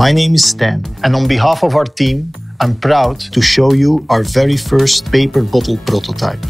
My name is Stan, and on behalf of our team, I'm proud to show you our very first paper bottle prototype.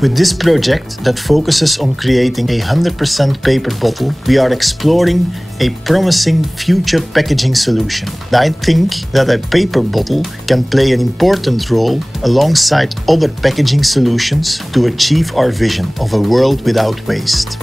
With this project that focuses on creating a 100% paper bottle, we are exploring a promising future packaging solution. I think that a paper bottle can play an important role alongside other packaging solutions to achieve our vision of a world without waste.